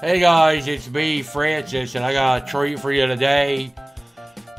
Hey guys, it's me, Francis, and I got a treat for you today.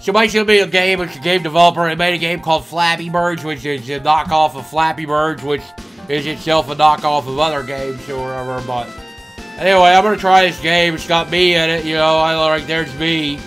So basically, be a game, it's a game developer, they made a game called Flabby Birds, which is a knockoff of Flappy Birds, which is itself a knockoff of other games or whatever, but... Anyway, I'm gonna try this game, it's got me in it, you know, I like, there's me.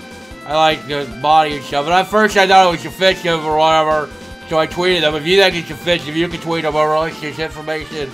I like the body and stuff, and at first I thought it was offensive or whatever, so I tweeted them. If you think it's offensive, you can tweet them over, like this information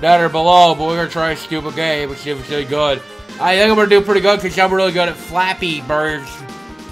down or below, but we're gonna try a stupid game, and see if it's really good. I think I'm gonna do pretty good, because I'm really good at Flappy Birds.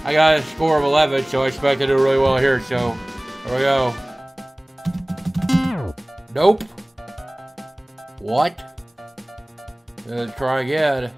I got a score of 11, so I expect to do really well here, so here we go. Nope. What? Let's try again.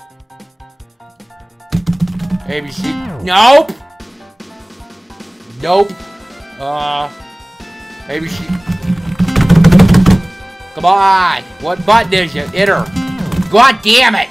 ABC. Nope! Nope. Uh, ABC. Come on! What button is it? Enter. God damn it!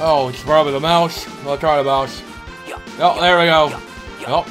Oh, it's probably the mouse. I'll try the mouse. Oh, there we go. Oh.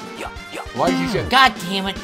Why did she say? God damn it!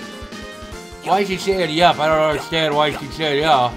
Why is she saying yup? I don't understand why she said yeah.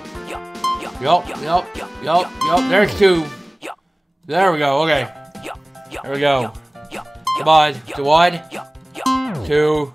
Yup, yup, yup, yup. There's two. There we go. Okay. Yup. There we go. Come on. To one. Two.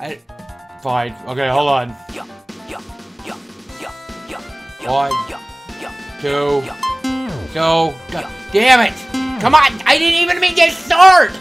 I. Fine. Okay, hold on. Yup. Yup. Yup. Yup. Yup. One. Two. Go. Damn it! Come on! I didn't even mean to start!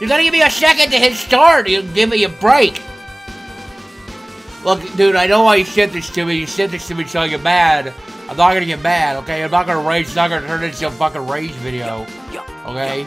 You gotta give me a second to hit start! You give me a break! Look, dude, I know why you said this to me. You said this to me so I get mad. I'm not gonna get mad, okay? I'm not gonna rage. It's not gonna turn into a fucking rage video. Okay?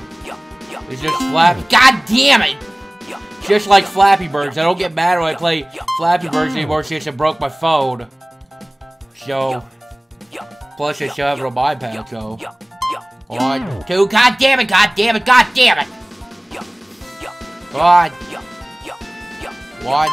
It's just Flabby. God damn it! Just like Flappy Birds. I don't get mad when I play Flappy Birds anymore since I broke my phone. So, plus I still have my iPad, so. One, two, god damn it, god damn it, god damn it! God. One.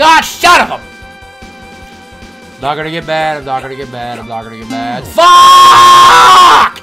Ah, shut up! Not gonna get mad, I'm not gonna get mad, I'm not gonna get mad. Fuck!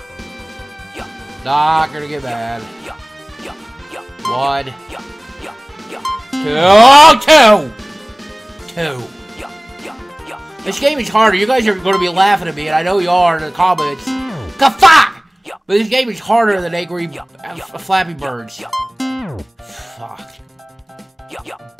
Not gonna get mad. One. Two. Two. Two. This game is harder. You guys are going to be laughing at me, and I know you are in the comments. Fuck! But this game is harder than Angry Flappy Birds. Fuck.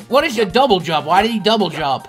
What is the double jump? Why did he double jump?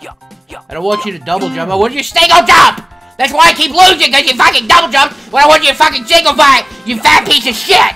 I don't want you to double jump. I want you to single jump! That's why I keep losing, because you fucking double jump when I want you to fucking single fight, you fat piece of shit!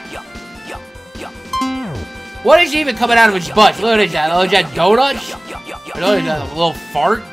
What is even coming out of his butt? Look at that. Oh, is that donuts? I know he's a little fart.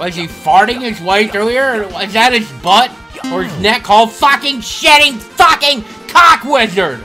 Was he farting his way through here? Is that his butt? Or his neck called fucking shedding fucking cock wizard?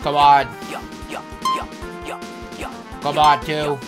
Come on. Come on, two.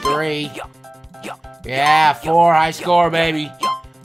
Three. Yeah, four. High score, baby.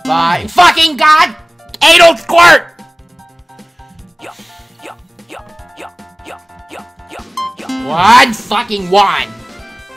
Five. Fucking god! Anal squirt! One fucking one.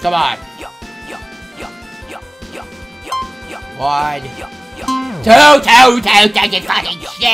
Come on. One. Two, two, two, it fucking shit!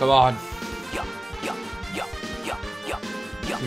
Come on.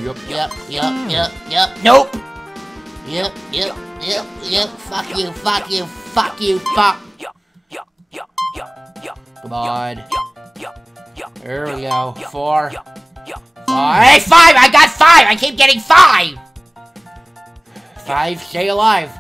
Yep, Yep, yep, yep, yep. Nope. Yep, yep, yep, yep. Fuck you, fuck you, fuck you, fuck. Come on. There we go. Four. Hey, five! I got five! I keep getting five! Five, stay alive.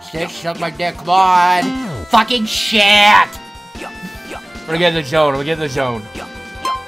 Six, suck my dick. Come on. Fucking shit! We're gonna get in the zone. We're gonna get in the zone.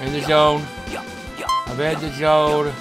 In the zone. I'm in the zone.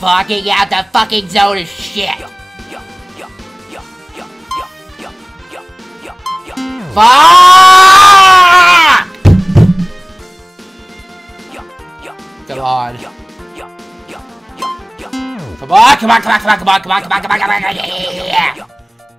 Fucking out the fucking zone is shit. Fuck! Come on, come on, come on, come on, come on, come on, come on, come on, come on!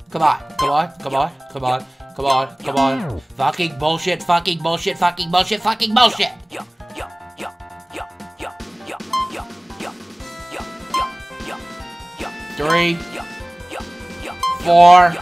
Come on, come on, come on, come on, come on, come on. Fucking bullshit, fucking bullshit, fucking bullshit, fucking bullshit! Three, four,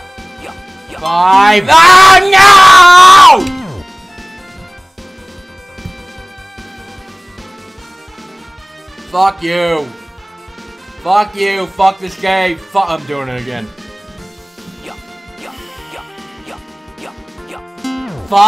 five. Oh no! Fuck you. Fuck you. Fuck this game. Fuck. I'm doing it again. Fuck!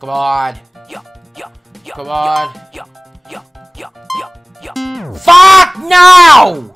Come on. Come on. Fuck no!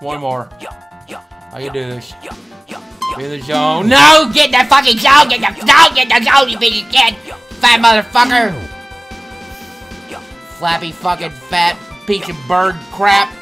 One more. I can do this. Be in the zone. No, get in the fucking zone, get the zone, get the zone, you piece of shit! Fat motherfucker! Flappy fucking fat piece of bird crap.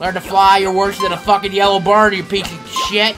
Learn to fly, you're worse than a fucking yellow bird, you piece of shit.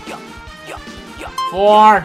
Four.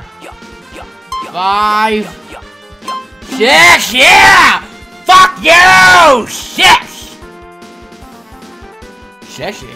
Five. Six, yeah! Fuck you! Six! Sexy.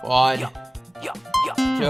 One. Two.